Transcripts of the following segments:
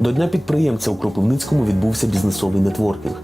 До Дня підприємця у Кропивницькому відбувся бізнесовий нетворкінг.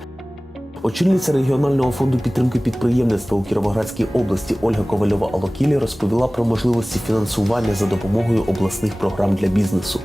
Очільниця регіонального фонду підтримки підприємництва у Кіровоградській області Ольга Ковальова Алокілі розповіла про можливості фінансування за допомогою обласних програм для бізнесу.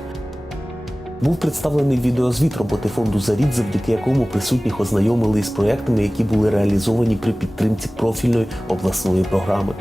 Був представлений відеозвіт роботи фонду за рік, завдяки якому присутніх ознайомили із проектами, які були реалізовані при підтримці профільної обласної програми.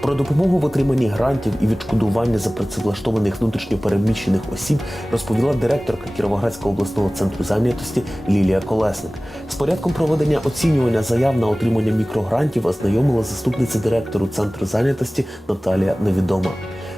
Про допомогу в отриманні грантів і відшкодування за працевлаштованих внутрішньопереміщених осіб розповіла директорка Кіровоградського обласного центру зайнятості Лілія Колесник. З порядком проведення оцінювання заяв на отримання мікрогрантів ознайомила заступниця директору центру зайнятості Наталія Невідома.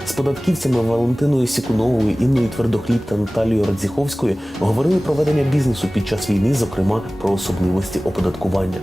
З податківцями Валентиною Сікуновою, Інною Твердохліб та Наталією Радзіховською говорили про ведення бізнесу під час війни, зокрема про особливості оподаткування.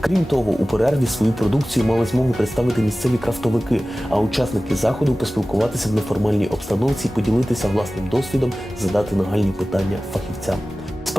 Крім того, у перерві свою продукцію мали змогу представити місцеві крафтовики, а учасники заходу поспілкуватися в неформальній обстановці поділитися власним досвідом, задати нагальні питання фахівцям.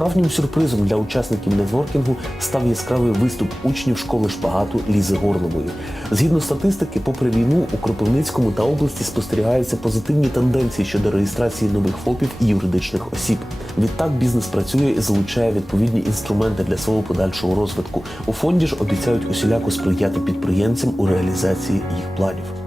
Справжнім сюрпризом для учасників нетворкінгу став яскравий виступ учнів школи шпагату Лізи Горлової. Згідно статистики, попри війну у Кропивницькому та області спостерігаються позитивні тенденції щодо реєстрації нових ФОПів і юридичних осіб. Відтак бізнес працює і залучає відповідні інструменти для свого подальшого розвитку. У фонді ж обіцяють усіляко сприяти підприємцям у реалізації їх планів.